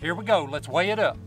Here we go, let's weigh it up.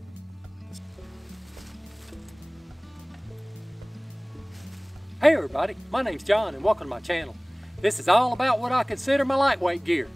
Hey everybody, my name's John and welcome to my channel. This is all about what I consider my lightweight gear.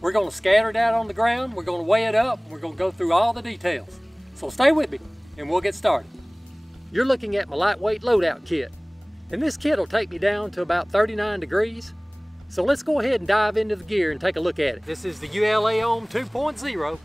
We're going to scatter it out on the ground, we're going to weigh it up, we're going to go through all the details. So stay with me and we'll get started. You're looking at my lightweight loadout kit. And this kit will take me down to about 39 degrees. So let's go ahead and dive into the gear and take a look at it. This is the ULA OHM 2.0.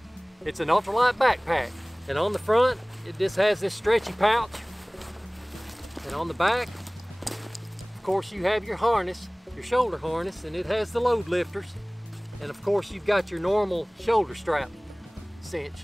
It's an ultralight backpack. And on the front, it just has this stretchy pouch. And on the back, of course, you have your harness, your shoulder harness, and it has the load lifters. And of course, you've got your normal shoulder strap cinch.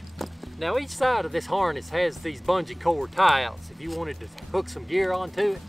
Now each side of this harness has these bungee cord tie-outs. If you wanted to hook some gear onto it,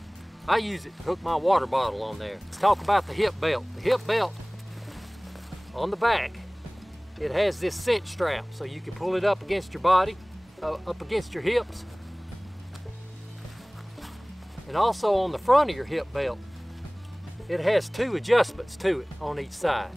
I use it to hook my water bottle on there. Let's talk about the hip belt. The hip belt on the back, it has this cinch strap so you can pull it up against your body, uh, up against your hips. And also on the front of your hip belt, it has two adjustments to it on each side.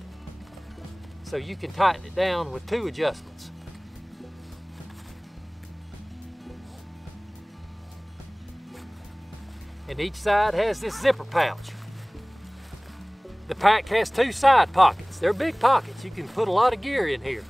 So you can tighten it down with two adjustments. and each side has this zipper pouch. The pack has two side pockets. They're big pockets. You can put a lot of gear in here.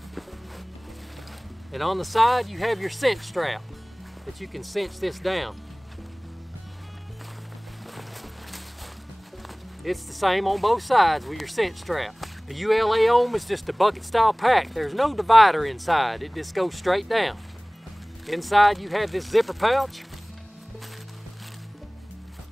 And on the side, you have your cinch strap that you can cinch this down. It's the same on both sides with your cinch strap. The ULA OHM is just a bucket style pack. There's no divider inside. It just goes straight down. Inside you have this zipper pouch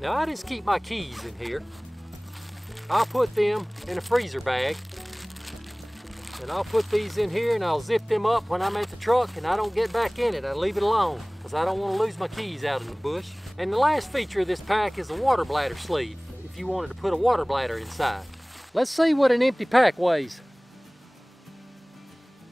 now I just keep my keys in here. I'll put them in a freezer bag. And I'll put these in here and I'll zip them up when I'm at the truck and I don't get back in it. I leave it alone because I don't want to lose my keys out in the bush. And the last feature of this pack is a water bladder sleeve if you wanted to put a water bladder inside. Let's see what an empty pack weighs.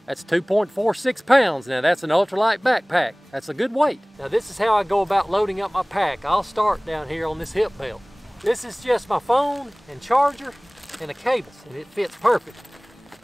That's 2.46 pounds. Now that's an ultralight backpack. That's a good weight. Now this is how I go about loading up my pack. I'll start down here on this hip belt. This is just my phone and charger and a cable and it fits perfect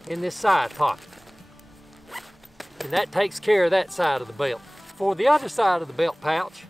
in this side pocket. And that takes care of that side of the belt. For the other side of the belt pouch,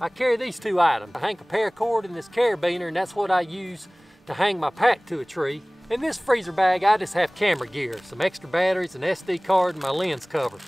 I carry these two items. I hang a paracord in this carabiner and that's what I use to hang my pack to a tree in this freezer bag, I just have camera gear, some extra batteries, an SD card, and my lens cover.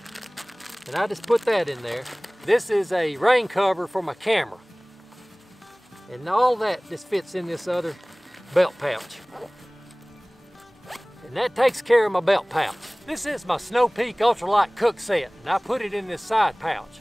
And I just put that in there. This is a rain cover for my camera. And all that just fits in this other belt pouch. And that takes care of my belt pouch. This is my Snow Peak Ultralight Cook Set, and I put it in this side pouch.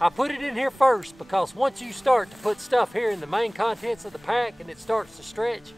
I put it in here first because once you start to put stuff here in the main contents of the pack and it starts to stretch,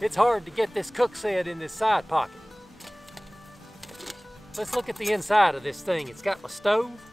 it's hard to get this cook set in this side pocket. Let's look at the inside of this thing. It's got my stove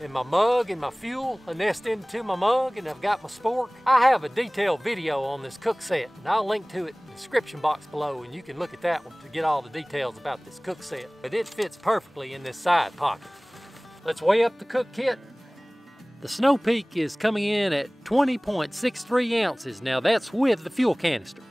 and my mug and my fuel, a nest into my mug, and I've got my spork. I have a detailed video on this cook set, and I'll link to it in the description box below, and you can look at that one to get all the details about this cook set. But it fits perfectly in this side pocket. Let's weigh up the cook kit. The Snow Peak is coming in at 20.63 ounces. Now that's with the fuel canister.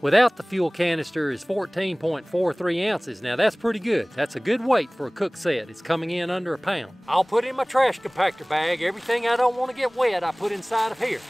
Without the fuel canister is 14.43 ounces. Now that's pretty good. That's a good weight for a cook set. It's coming in under a pound. I'll put in my trash compactor bag. Everything I don't want to get wet, I put inside of here.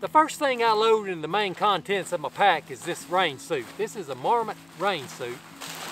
The first thing I load in the main contents of my pack is this rain suit. This is a Marmot rain suit.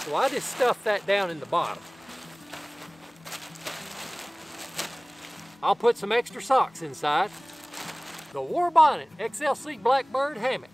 So I just stuff that down in the bottom. I'll put some extra socks inside the Warbonnet XLC Blackbird hammock.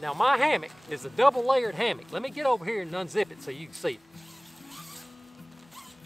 Now my hammock is a double layered hammock. Let me get over here and unzip it so you can see it.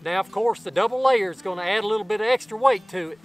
Now of course the double layer is going to add a little bit of extra weight to it.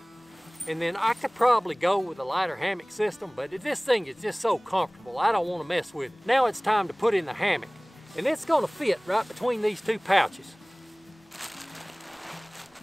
And then I could probably go with a lighter hammock system, but this thing is just so comfortable, I don't want to mess with it. Now it's time to put in the hammock. And it's going to fit right between these two pouches.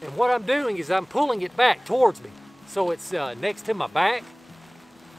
And what I'm doing is I'm pulling it back towards me so it's uh, next to my back.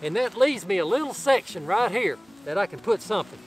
And that leaves me a little section right here that I can put something.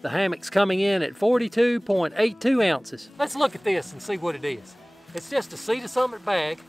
The hammock's coming in at 42.82 ounces. Let's look at this and see what it is. It's just a Sea Summit bag.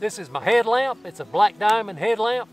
This is my headlamp. It's a black diamond headlamp.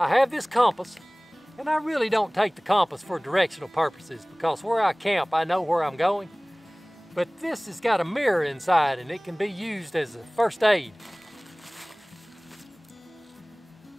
I have this compass, and I really don't take the compass for directional purposes because where I camp, I know where I'm going. But this has got a mirror inside and it can be used as a first aid.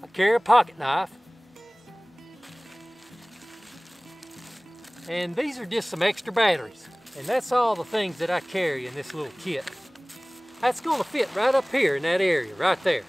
I carry a pocket knife. And these are just some extra batteries. And that's all the things that I carry in this little kit. That's gonna fit right up here in that area, right there.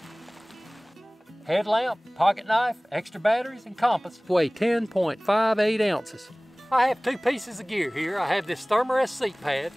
Headlamp, pocket knife, extra batteries, and compass weigh 10.58 ounces. I have two pieces of gear here. I have this Thermarest seat pad,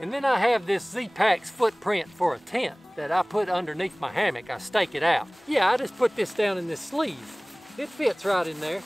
and then I have this Zpacks footprint for a tent that I put underneath my hammock. I stake it out. Yeah, I just put this down in this sleeve. It fits right in there.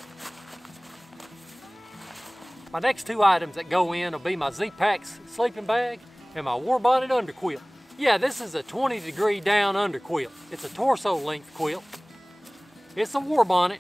My next two items that go in will be my Zpacks sleeping bag and my war underquilt. Yeah, this is a 20 degree down underquilt. It's a torso length quilt. It's a Warbonnet.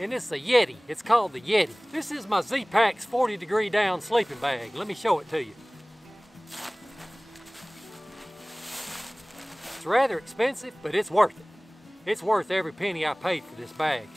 And it's a Yeti. It's called the Yeti. This is my Zpacks 40 degree down sleeping bag. Let me show it to you. It's rather expensive, but it's worth it. It's worth every penny I paid for this bag.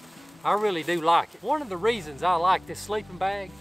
I really do like it. One of the reasons I like this sleeping bag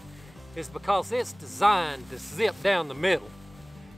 is because it's designed to zip down the middle.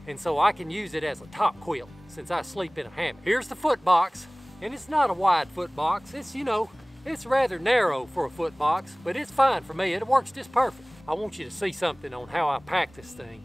And so I can use it as a top quilt since I sleep in a hammock. Here's the foot box. And it's not a wide foot box. It's, you know, it's rather narrow for a foot box, but it's fine for me. It works just perfect. I want you to see something on how I pack this thing.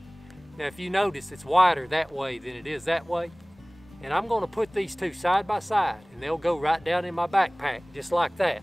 Now, if you notice, it's wider that way than it is that way. And I'm gonna put these two side by side and they'll go right down in my backpack, just like that.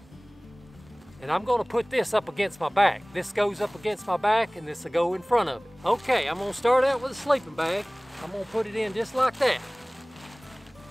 And I'm gonna put this up against my back. This goes up against my back and this will go in front of it. Okay, I'm gonna start out with a sleeping bag. I'm gonna put it in just like that,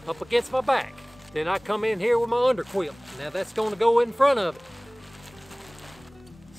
up against my back. Then I come in here with my underquilt. Now that's gonna go in front of it.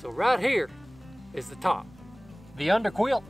So right here is the top. The underquilt.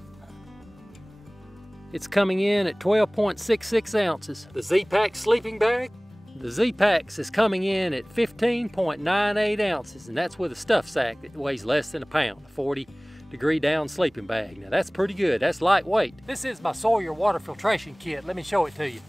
It's coming in at 12.66 ounces. The Zpacks sleeping bag. The Zpacks is coming in at 15.98 ounces, and that's with a stuff sack that weighs less than a pound, a 40 degree down sleeping bag. Now that's pretty good, that's lightweight. This is my Sawyer water filtration kit. Let me show it to you.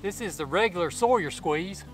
This is the regular Sawyer squeeze.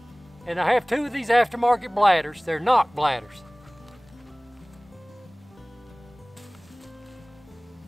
And I have two of these aftermarket bladders. They're CNOC bladders.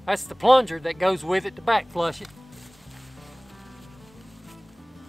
That's the plunger that goes with it to back flush it.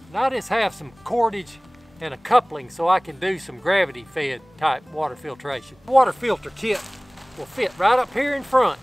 And I just have some cordage and a coupling so I can do some gravity fed type water filtration. Water filter kit will fit right up here in front.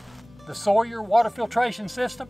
The Sawyer water filtration system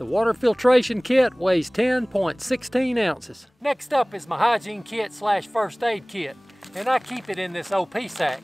the water filtration kit weighs 10.16 ounces. Next up is my hygiene kit slash first aid kit, and I keep it in this OP sack,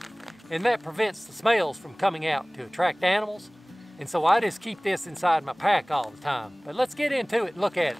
and that prevents the smells from coming out to attract animals, and so I just keep this inside my pack all the time. But let's get into it and look at it.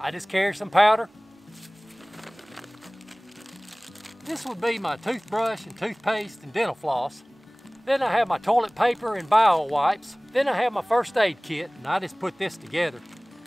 I just carry some powder. This would be my toothbrush and toothpaste and dental floss. Then I have my toilet paper and bio wipes. Then I have my first aid kit, and I just put this together.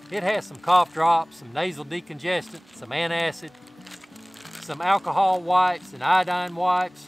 It has some cough drops, some nasal decongestant, some antacid, some alcohol wipes and iodine wipes.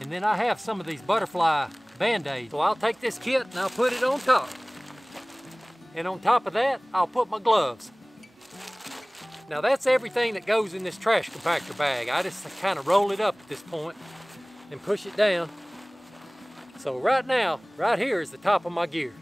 And then I have some of these butterfly band-aids. So I'll take this kit and I'll put it on top. And on top of that, I'll put my gloves. Now that's everything that goes in this trash compactor bag. I just kind of roll it up at this point and push it down so right now, right here is the top of my gear.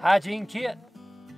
Hygiene kit.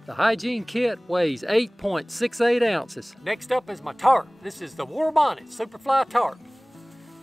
The hygiene kit weighs 8.68 ounces. Next up is my tarp. This is the Warbonnet Superfly tarp.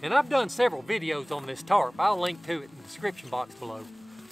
And I've done several videos on this tarp. I'll link to it in the description box below.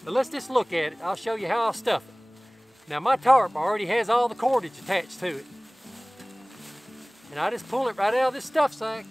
But let's just look at it. I'll show you how I stuff it. Now my tarp already has all the cordage attached to it. And I just pull it right out of this stuff sack.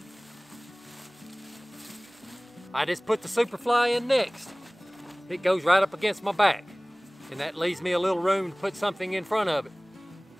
I just put the Superfly in next it goes right up against my back. And that leaves me a little room to put something in front of it.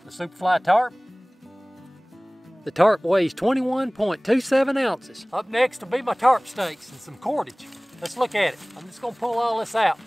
The Superfly tarp. The tarp weighs 21.27 ounces. Up next will be my tarp stakes and some cordage. Let's look at it. I'm just gonna pull all this out.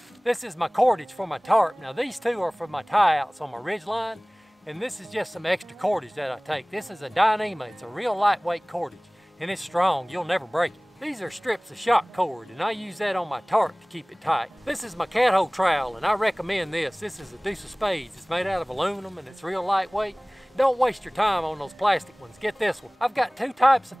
This is my cordage for my tarp. Now these two are for my tie outs on my ridge line, and this is just some extra cordage that I take. This is a Dyneema, it's a real lightweight cordage, and it's strong, you'll never break it. These are strips of shock cord and I use that on my tarp to keep it tight. This is my cat hole trowel and I recommend this. This is a deuce of spades. It's made out of aluminum and it's real lightweight Don't waste your time on those plastic ones. Get this one. I've got two types of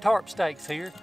tarp stakes here.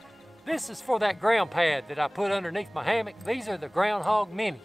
This is for that ground pad that I put underneath my hammock. These are the Groundhog Minis.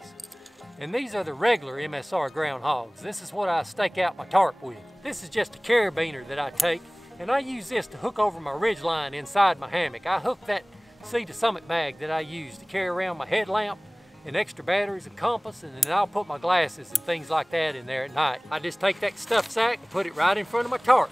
And these are the regular MSR groundhogs. This is what I stake out my tarp with. This is just a carabiner that I take, and I use this to hook over my ridge line inside my hammock. I hook that Sea to Summit bag that I use to carry around my headlamp and extra batteries and compass, and then I'll put my glasses and things like that in there at night. I just take that stuff sack and put it right in front of my tarp.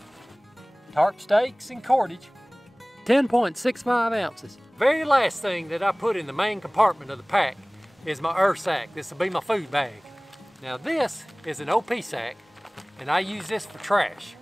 Tarp stakes and cordage. 10.65 ounces. Very last thing that I put in the main compartment of the pack is my Ursack. This will be my food bag. Now this is an OP sack, and I use this for trash.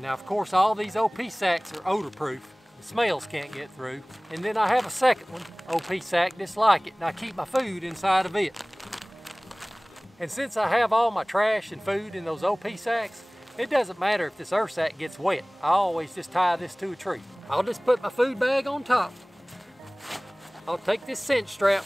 Now of course all these OP sacks are odor proof, the smells can't get through. And then I have a second one, oh, OP sack just like it, and I keep my food inside of it. And since I have all my trash and food in those OP sacks, it doesn't matter if this Ursack gets wet. I always just tie this to a tree. I'll just put my food bag on top. I'll take this cinch strap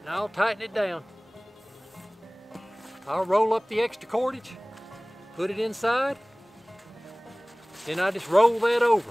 and I'll tighten it down. I'll roll up the extra cordage, put it inside, then I just roll that over.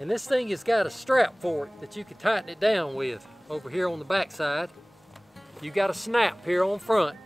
And this thing has got a strap for it that you can tighten it down with over here on the back side. You got a snap here on front.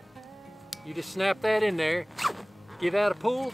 You just snap that in there, give that a pull,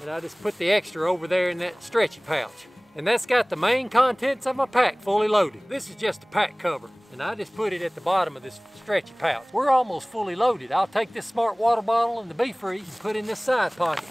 and I just put the extra over there in that stretchy pouch. And that's got the main contents of my pack fully loaded. This is just a pack cover, and I just put it at the bottom of this stretchy pouch. We're almost fully loaded. I'll take this smart water bottle and the BeFree and put in this side pocket.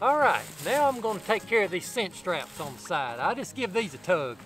All right, now I'm gonna take care of these cinch straps on the side. I just give these a tug.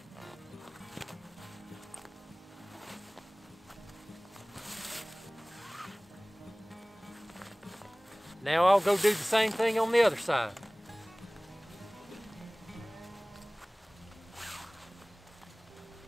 Now I'll go do the same thing on the other side.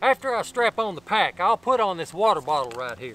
After I strap on the pack, I'll put on this water bottle right here.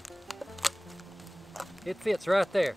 It fits right there.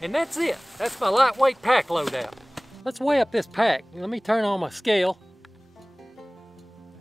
And that's it. That's my lightweight pack loadout. Let's weigh up this pack. Let me turn on my scale.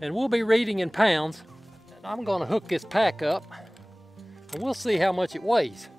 And we'll be reading in pounds. And I'm gonna hook this pack up and we'll see how much it weighs.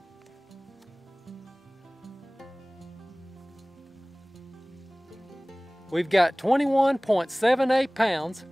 We've got 21.78 pounds,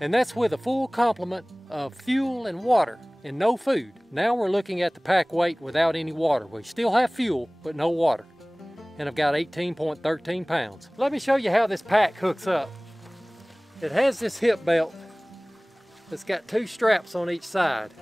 and that's with a full complement of fuel and water and no food. Now we're looking at the pack weight without any water. We still have fuel, but no water. And I've got 18.13 pounds. Let me show you how this pack hooks up. It has this hip belt that's got two straps on each side.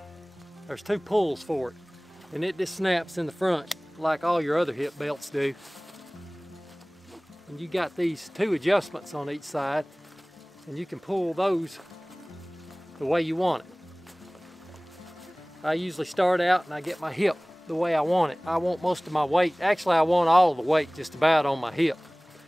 There's two pulls for it. And it just snaps in the front like all your other hip belts do. And you got these two adjustments on each side and you can pull those the way you want it. I usually start out and I get my hip the way I want it. I want most of my weight, actually I want all the weight just about on my hip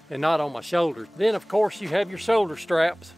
and not on my shoulders. Then of course you have your shoulder straps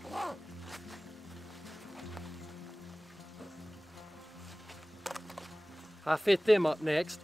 I fit them up next.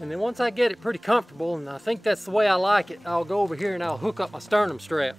And then once I get it pretty comfortable, and I think that's the way I like it, I'll go over here and I'll hook up my sternum strap.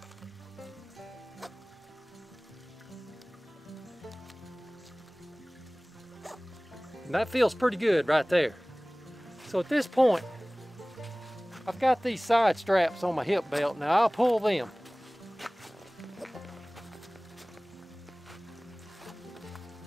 That feels pretty good right there. So at this point, I've got these side straps on my hip belt. Now I'll pull them.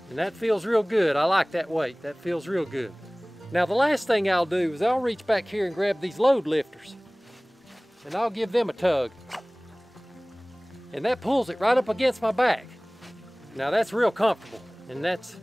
And that feels real good. I like that weight. That feels real good. Now the last thing I'll do is I'll reach back here and grab these load lifters. And I'll give them a tug. And that pulls it right up against my back. Now that's real comfortable. And that's,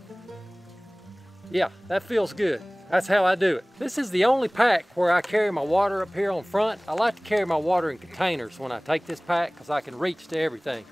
yeah, that feels good. That's how I do it. This is the only pack where I carry my water up here on front. I like to carry my water in containers when I take this pack because I can reach to everything.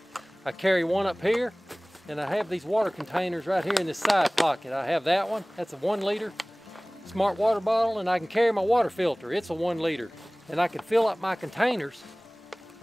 I carry one up here and I have these water containers right here in this side pocket. I have that one, that's a one liter smart water bottle, and I can carry my water filter. It's a one liter. And I can fill up my containers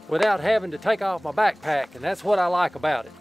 without having to take off my backpack, and that's what I like about it.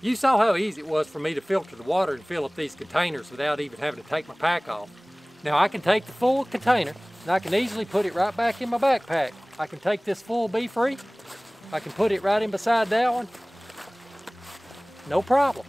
You saw how easy it was for me to filter the water and fill up these containers without even having to take my pack off. Now I can take the full container And I can easily put it right back in my backpack. I can take this full BeFree. I can put it right in beside that one. No problem.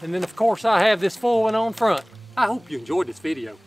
And then of course I have this full one on front. I hope you enjoyed this video.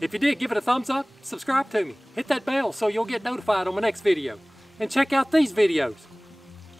If you did, give it a thumbs up, subscribe to me, hit that bell so you'll get notified on my next video, and check out these videos.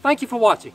Thank you for watching.